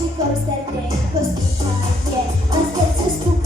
she goes that day, goes to time. I get to.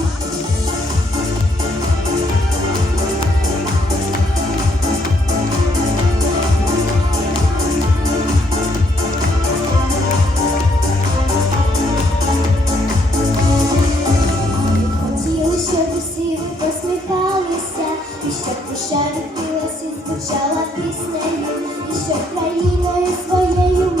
і щоб душа відбилась і звучала піснею, і щоб країною своєю.